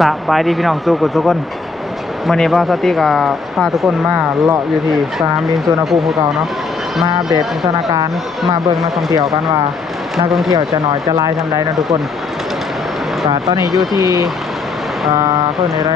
สบายดีพี่น้องสู้กุทุกคนมื่อนี้บาสติกับพาทุกคนมาเลาะอยู่ที่สนามบินสุวรรณภูมิของเราเนาะมาอัปเดสถานการณ์มาเบิ่งนักท่องเที่ยวกันว่านักท่องเที่ยวจะหน่อยจะลายทำใดนะทุกคนแต่ตอนนี้อยู่ที่อ่าเพิ่นอะไร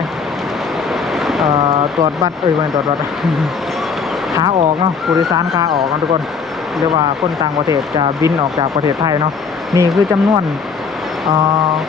เอ่อตรวจบัตรเอ้ยไม่ตรวจบัตรขาออกเนาะผู้โดยสารขาออกนะทุกคนเรียกว่าคนต่างประเทศจะบินออกจากประเทศไทยเนาะนี่คือจำนวน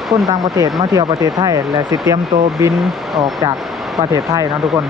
คนต่างประเทศมาเที่ยวประเทศไทย และสิเตรียมตัวบินออกจากประเทศไทยนะทุกคน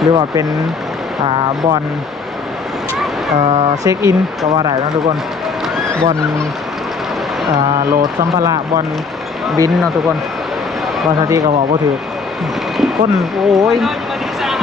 หรือว่าเป็นอบอลเอ่อเช็คอินก็ว่าได้นะทุกคนบอลโหลดสัมภาระบอลบินนะทุกคนบางทีก็บอกว่าถือคนโอ้ย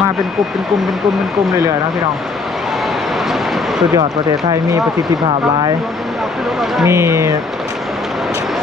มาเป็นกลุ่มเป็นกลุ่มเป็นกลุ่มเป็นกลุ่มเรื่อยๆนะพี่น้อง สุดยอดประเทศไทยมีประสิทธิภาพหลาย มี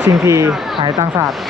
สิ่งที่หายต่างศาสตร์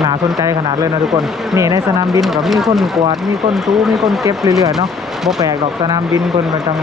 หนาสนใจขนาดเลยนะทุกคน นี่ในสนามบินก็มีคนกวาดมีคนทูมีคนเก็บเรื่อยๆเนาะบ่แปลกดอกสนามบินเพิ่นมันจัง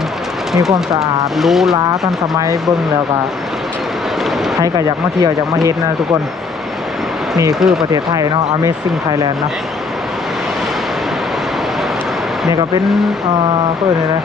มีความสะอาดรู้ล้าทันสมัยเบิ่งแล้วก็ใครก็อยากมาเที่ยวอยากมาเฮ็ดนะทุกคน นี่คือประเทศไทยเนาะ Amazing Thailand นะนี่ก็เป็นเอ่อเพิ่นนี่นะ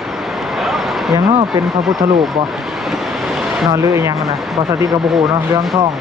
ยังเนาะเป็นพระพุทธรูปบ่นอนหรืออีหยังนะบอสติกระโบโหเนาะเรื่องท่อง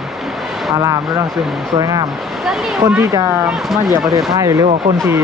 อารามแล้วเนาะซึ่งสวยงาม คนที่จะมาเหยียบประเทศไทยหรือว่าคนที่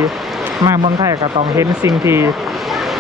มาเมืองไทยก็ต้องเห็นสิ่งที่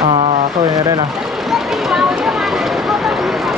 อ่าเขาเรียกได้ละ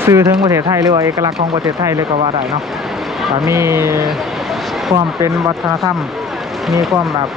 สื่อถึงประเทศไทยหรือว่าเอกลักษณ์ของประเทศไทยเลยก็ว่าได้เนาะแต่มีความเป็นวัฒนธรรม มีความแบบ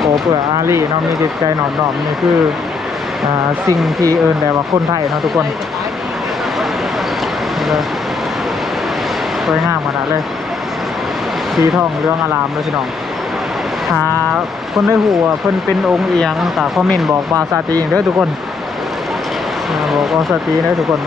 โอเปื่ออารีเนาะมีจิตใจหนอมน้อมนี่คืออ่าสิ่งที่เอินได้ว่าคนไทยเนาะทุกคนเลยสวยงามขนาดเลย สีทองเรื่องอารามเลยพี่น้องหาคนได้หัวเพิ่นเป็นองค์เอียงแต่คอมเมนต์บอกบาซาตีเด้อทุกคนบอกบาซาตีเด้อทุกคน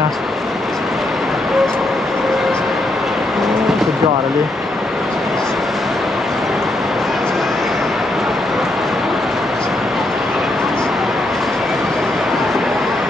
นะสุดยอดเลย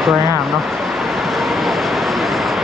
สวยงามเนาะ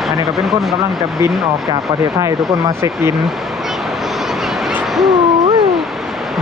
อันนี้ก็เป็นคนกำลังจะบินออกจากประเทศไทย ทุกคนมาเช็คอิน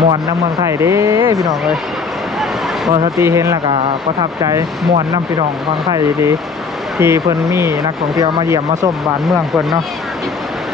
มวนน้ำเมืองไทยเด้พี่น้องเลยพอสตีเห็นแล้วก็ประทับใจมวนน้ำพี่น้องฟังไทยดีที่เพิ่นมีนักท่องเที่ยวมาเยี่ยมมาชมบ้านเมืองเพิ่นเนาะ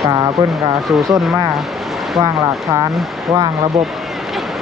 กาเพิ่นกาสู่ส้นมากว่างหลักฐานว่างระบบ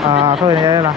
อ่าเพิ่นยังไงล่ะ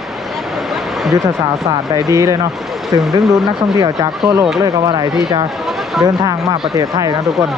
ยุทธศาสตร์ศาสตร์ใดดีเลยเนาะถึงดึงดูดนักท่องเที่ยวจากทั่วโลกเลยก็ว่าไรที่จะเดินทางมาประเทศไทยนะทุกคน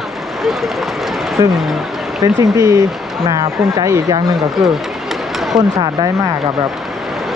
ซึ่งเป็นสิ่งที่น่าภูมิใจอีกอย่างหนึ่งก็คือ คนชาติได้มากกับแบบ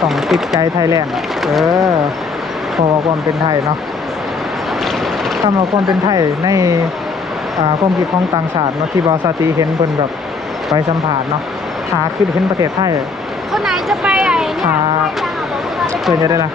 ต้องติดใจไทยแลนด์เออเพราะว่าความเป็นไทยเนาะถ้ามาความเป็นไทยในอ่าความคิดของต่างชาติเนาะที่บอสตีเห็นเพิ่นแบบไปสัมผัสเนาะหาคือเห็นประเทศไทยคนไหนจะไปไอ้เนี่ยอ่าไปทางบอกว่าจะเพื่อนจะได้ละ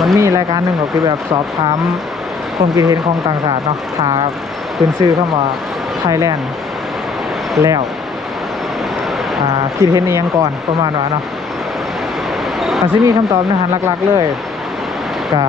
มันมีรายการหนึ่งก็คือแบบสอบถามความคิดเห็นของต่างชาติเนาะถามคุณซื้อเข้ามาไทยแลนด์แล้ว อ่าคิดเห็นอียังก่อนประมาณว่าเนาะอาจจะมีคำตอบในหันหลักๆเลยกับ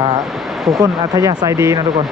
ผู้คนอัธยาศัยดีนะทุกคน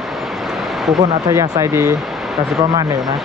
ผู้คนอัธยาศัยดีก็สิประมาณหนึ่งนะ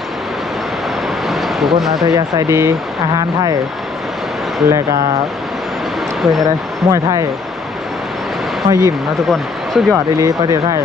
ผู้คนอัธยาศัยดีอาหารไทยแล้วก็เพื่อนอะไรมวยไทยห้อยยิ้มนะทุกคนสุดยอดอีลีประเทศไทย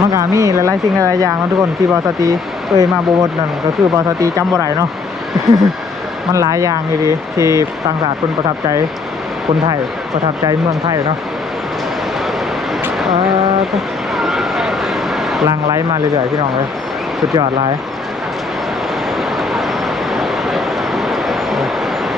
มันก็มีหลายๆสิ่งหลายๆอย่างนะทุกคนที่บอสตีเอ้ยมาโบหมดนั่นก็คือบอสตีจำบ่ได้เนาะ มันหลายอย่างอีหลีที่ต่างชาติคนประทับใจคนไทยประทับใจเมืองไทยเนาะลังไลฟ์มาเรื่อยๆพี่น้องเลยสุดยอดไลฟ์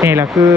นี่แหละคือ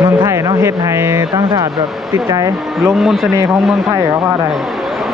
เมืองไทยเนาะเฮ็ดให้ต่างชาติแบบติดใจลงมนต์เสน่ห์ของเมืองไทยเขาว่าได้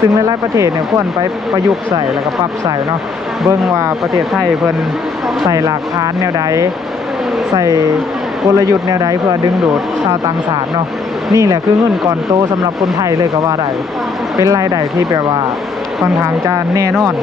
ซึ่งหลายๆประเทศเนี่ยควรไปประยุกต์ใส่แล้วก็ปรับใส่เนาะเบิ่งว่าประเทศไทยเพิ่นใส่หลักฐานแนวใดใส่กลยุทธ์แนวใดเพื่อดึงดูดชาวต่างชาติเนาะนี่แหละคือเงินก่อนโตสำหรับคนไทยเลยก็ว่าได้เป็นรายได้ที่แบบว่าค่อนข้างจะแน่นอน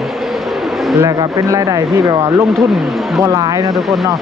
แล้วก็เป็นรายได้ที่แบบว่าลงทุนบ่หลายนะทุกคนเนาะ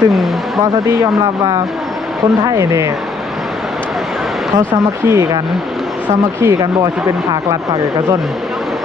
ซึ่งบอสตียอมรับว่าคนไทยเนี่ยเขาสามัคคีกัน สามัคคีกันบ่สิเป็นภาครัฐภาคเอกชน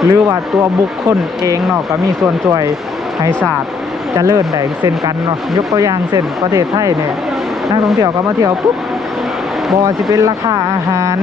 หรือว่าตัวบุคคลเองเนาะก็มีส่วนช่วยให้ศาสตร์จะเลื่อนได้เส้นกันเนาะยกตัวอย่างเส้นประเทศไทยเนี่ยนักท่องเที่ยวเขามาเที่ยวปุ๊บบอสิเป็นราคาอาหาร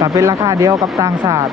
กับเป็นราคาเดียวกับต่างชาติ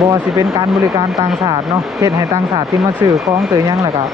บอสิเป็นการบริการต่างชาติเนาะเฮ็ดให้ต่างชาติที่มาซื้อของตัวยังแหล้วก็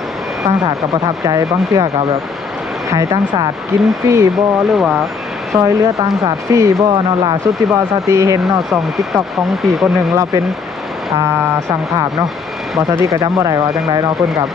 ต่างชาติก็ประทับใจบางเทื่อก็แบบให้ต่างชาติกินฟรีบ่หรือว่า ซอยเรือต่างชาติฟรีบ่เนาะล่าสุดที่บอสตีเห็นเนาะส่อง TikTok ของพี่คนหนึ่งเราเป็นอ่าสั่งภาพเนาะบอสตีก็จำบ่ได้ว่าจังไดเนาะเพิ่นกับ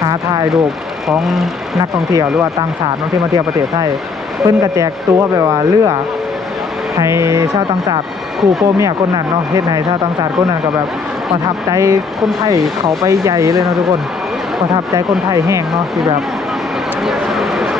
หาถ่ายรูปของนักท่องเที่ยวหรือว่าต่างชาติเนาะที่มาเที่ยวประเทศไทยเพิ่นก็แจกตัวแบบว่าเรือให้ชาวต่างชาติคู่โปเมียคนนั้นเนาะเฮ็ดให้ชาวต่างชาติคนนั้นก็แบบประทับใจคนไทยเขาไปใหญ่เลยเนาะทุกคนประทับใจคนไทยแห้งเนาะที่แบบ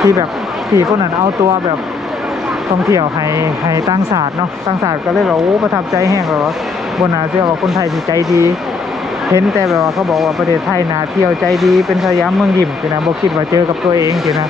ที่แบบที่คนนั้นเอาตัวแบบ ท่องเที่ยวให้ให้ต่างชาติเนาะต่างชาติก็เลยแบบโอ้ประทับใจแห้งแบบว่าบนนาเชื่อว่าคนไทยดีใจดี เห็นแต่แบบว่าเขาบอกว่าประเทศไทยนาเที่ยวใจดีเป็นสยามเมืองยิ้มสินะบอกคิดว่าเจอกับตัวเองสินะ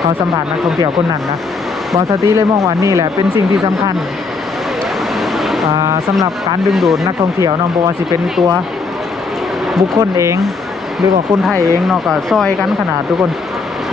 เขาสัมผัสนักท่องเที่ยวคนนั้นนะบอสตีเลยมองว่านี่แหละเป็นสิ่งที่สำคัญอ่าสำหรับการดึงดูดนักท่องเที่ยวเนาะบอกว่าสิเป็นตัวบุคคลเอง หรือว่าคนไทยเองเนาะก็ซอยกันขนาดทุกคน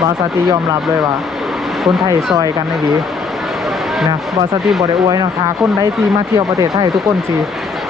บอสตียอมรับเลยว่าคนไทยซอยกันได้ดี นะบอสตีบอได้อวยเนาะถ้าคนใดที่มาเที่ยวประเทศไทยทุกคนสิ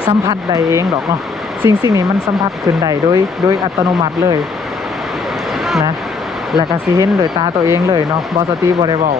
สัมผัสได้เองดอกเนาะสิ่งสิ่งนี้มันสัมผัสขึ้นได้โดยโดยอัตโนมัติเลยนะแล้วก็สิเห็นโดยตาตัวเองเลยเนาะบอสตีบอได้ว้า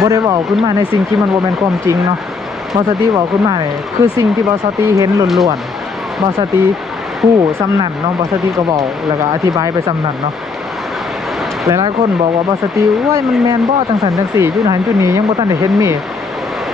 บอได้ว้าขึ้นมาในสิ่งที่มันบ่แมนความจริงเนาะบอสตีเว้าขึ้นมาเนี่ยคือสิ่งที่บอสตีเห็นล้วนๆบอสตีผู้สำนันเนาะบอสตีก็เว้าแล้วก็อธิบายไปสำนันเนาะ หลายๆคนบอกว่าบอสตีว้ยมันแมนบอจังสันจังสี่จุดหันจุดนี้ยังบ่ทันได้เห็นมี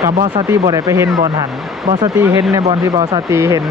กับบอสตีบ่ได้ไปเห็นบอลหันบอสตีเห็นในบอลที่บอสตีเห็น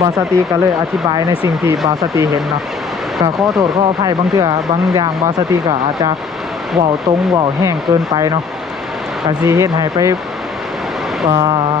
บอสตีก็เลยอธิบายในสิ่งที่บอสตีเห็นเนาะก็ขอโทษขออภัยบางเทื่อบางอย่างบอสตีก็อาจจะว้าวตรงว้าวแห้งเกินไปเนาะก็สิเฮ็ดให้ไปเอ่อ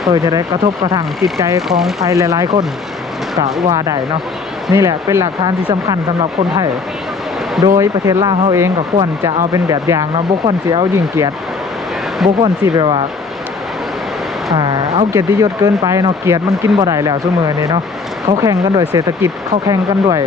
เพื่อจะได้กระทบกระทั่งจิตใจของใครหลาย ๆ คนก็ว่าได้เนาะนี่แหละเป็นหลักฐานที่สำคัญสำหรับคนไทย โดยประเทศลาวเขาเองก็ควรจะเอาเป็นแบบอย่างเนาะบุคคลสิเอายิ่งเกียรติบุคคลสิแบบว่าอ่าเอาเกียรติยศเกินไปเนาะเกียรติมันกินบ่ได้แล้วซุมื้อนี้เนาะเขาแข่งกันด้วยเศรษฐกิจเขาแข่งกันด้วย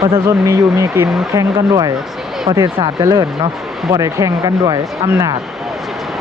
ประชาชนมีอยู่มีกินแข่งกันด้วยประเทศศาสตร์เจริญเนาะบ่ได้แข่งกันด้วยอำนาจ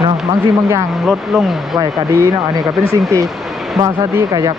เนาะบางทีบางอย่างลดลงไว้ก็ดีเนาะอันนี้ก็เป็นสิ่งที่บอสตีก็อยาก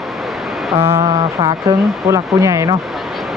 ฝากถึงผู้หลักผู้ใหญ่เนาะ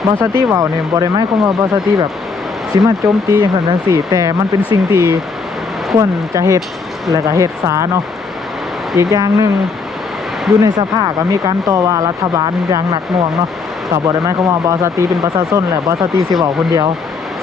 บอสตี้เว้าเนี่ยบริไม่คงว่าบอสตี้แบบสิมาโจมตีอย่างสันจังสี่ แต่มันเป็นสิ่งที่ควรจะเฮ็ดและก็เฮ็ดสาเนาะอีกอย่างหนึ่งอยู่ในสภาก็มีการต่อว่ารัฐบาลอย่างหนักหน่วงเนาะก็บริไม่คงว่าบอสตี้เป็นประชาชนแหละบอสตี้สิเว้าคนเดียว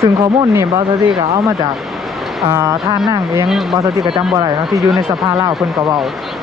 ซึ่งข้อมูลนี่บอสตี้ก็เอามาจากอ่าท่านนั่งเองบอสตี้ก็จำบ่ได้เนาะที่อยู่ในสภาเล่าวเพิ่นก็เว้า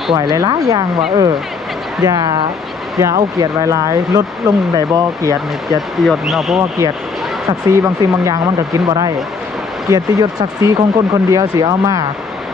ไว้หลายๆอย่างว่าเออ อย่า อย่าเอาเกียรติไว้หลายลดลงได้บ่เกียรตินี่เกียรติยศเนาะเพราะว่าเกียรติศักดิ์ศรีบางสิ่งบางอย่างมันก็กินบ่ได้ เกียรติยศศักดิ์ศรีของคนคนเดียวสิเอามา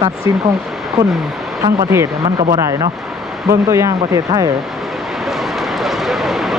ตัดสินของคนทั้งประเทศมันก็บ่ได้เนาะเบิ่งตัวอย่างประเทศไทย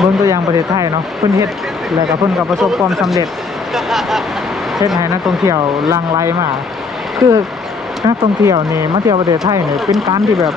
เบิ่งตัวอย่างประเทศไทยเนาะเพิ่นเฮ็ดแล้วก็เพิ่นก็ประสบความสำเร็จเฮ็ดให้นักท่องเที่ยวลังไหลมาคือนักท่องเที่ยวนี่มาเที่ยวประเทศไทยนี่เป็นการที่แบบ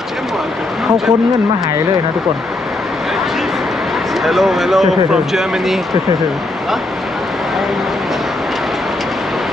เขาค้นเงินมาหายเลยนะทุกคน Hello, hello from Germany.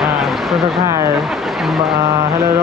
อ่าคุณทักทายอ่าฮัลโหล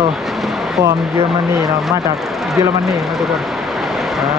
ฟอร์มเยอรมนีเนาะมาจากเยอรมนีนะทุกคนอ่า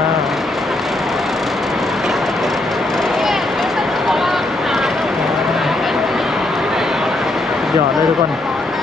ยอดเลยทุกคน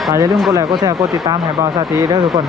อ่าอย่าลืมกดไลค์กดแชร์กดติดตามให้บาสาตีด้วยทุกคน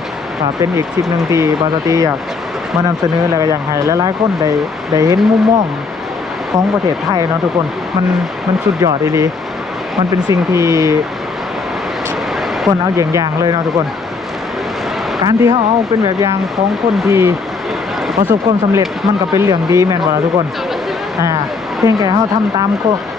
เป็นอีกคลิปหนึ่งที่บาสตีอยากมานำเสนอแล้วก็อย่ากให้หลายๆคนได้ได้เห็นมุมมอง ของประเทศไทยเนาะทุกคนมันมันสุดยอดดีมันเป็นสิ่งที่ควรเอาอย่างอย่างเลยเนาะทุกคน การที่เขาเอาเป็นแบบอย่างของคนที่ประสบความสำเร็จมันก็เป็นเรื่องดีแม่นบ่ล่ะทุกคนอ่าเพียงแค่เขาทำตาม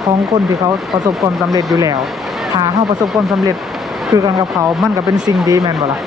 ของคนที่เขาประสบความสำเร็จอยู่แล้วถ้าเขาประสบความสำเร็จคือกันกับเขามันก็เป็นสิ่งดีแม่นบ่ล่ะ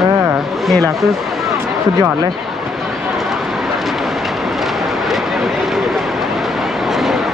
เออนี่แหละคือสุดยอดเลย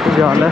สุด ยอดเลย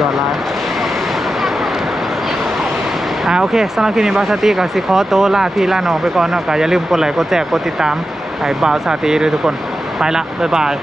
ยอดหลายอ่าโอเคสำหรับคลิปนี้บาสติกับสิคอโตวลาพี่ลาน้องไปก่อนนะก็อย่าลืมกดไลค์กดแชร์กดติดตามไอ้บาวสาติด้วยทุกคนไปละบ๊ายบาย